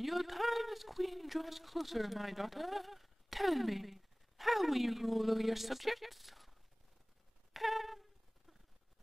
Your time as queen draws closer, my daughter. Tell me, how will you rule over your subjects? Um,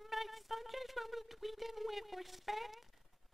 my subjects will be treated with respect,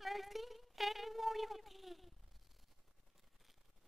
mercy, and loyalty.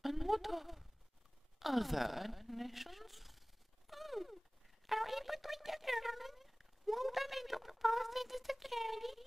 And what of other nations? Hmm. Our infiltrated government won't into policies of security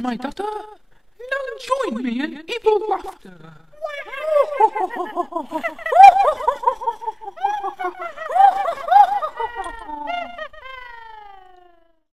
my daughter. Now join me in evil laughter.